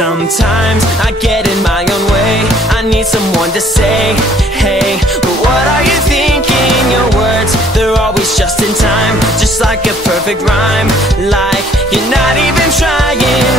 Sometimes I get in my own way. I need someone to say Hey, but what are you thinking? Your words, they're always just in time. Just like a perfect rhyme. Like you're not even trying.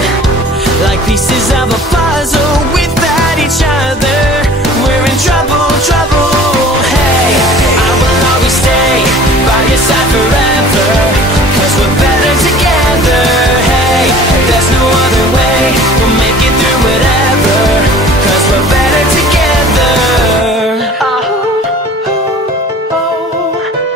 Like pieces of a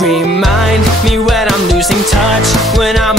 Remind me when I'm losing touch When I'm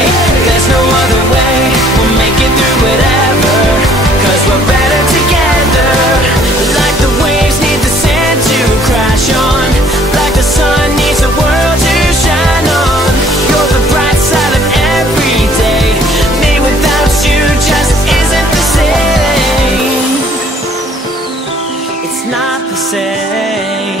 say.